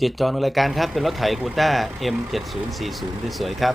จิตจองในรายการครับ เป็นรถไถกูต้า M7040 สวยๆครับ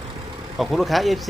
ขอบคุณลูกค้า FC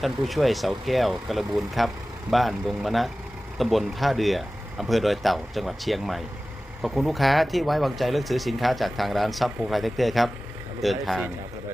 ท่านผู้ช่วยเสาแก้วกระบูนครับ บ้านดงมะนะตำบลท่าเรืออำเภอดอยเต่า จังหวัดเชียงใหม่ ขอบคุณลูกค้าที่ไว้วางใจเลือกซื้อสินค้าจากทางร้านซับโพไคเทคเตอร์ครับ เดินทาง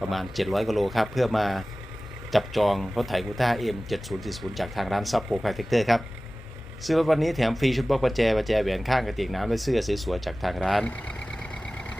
ประมาณ 700กิโลครับ เพื่อมาจับจองรถไถกูต้า M7040 จากทางร้านซับโพไคเทคเตอร์ครับซื้อรถวันนี้แถมฟรีชุดบล็อกประแจประแจแหวนข้างกระติกน้ำและเสื้อสวยๆจากทางร้าน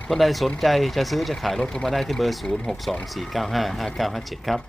คนใดสนใจจะซื้อจะขายรถโทรมาได้ที่เบอร์ 0624955957 ครับ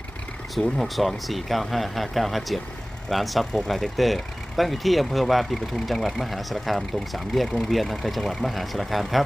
0624955957 ร้านซับโพไพรเทคเตอร์ ตั้งอยู่ที่อำเภอวาปีปทุมจังหวัดมหาสารคาม ตรงสามแยกวงเวียนทางไปจังหวัดมหาสารคามครับ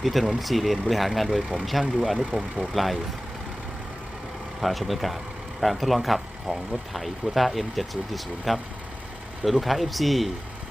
ที่ถนนสี่เลนบริหารงานโดยผมช่างยูอนุพงศ์โพไกลพาชมบรรยากาศการทดลองขับของรถไถคูต้า M7040 ครับ โดยลูกค้า FC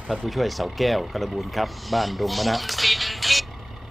ท่านผู้ช่วยเสาแก้วกระบูนครับ บ้านดงมะนะ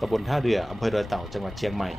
ตำบลท่าเรืออำเภอดอยเต่าจังหวัดเชียงใหม่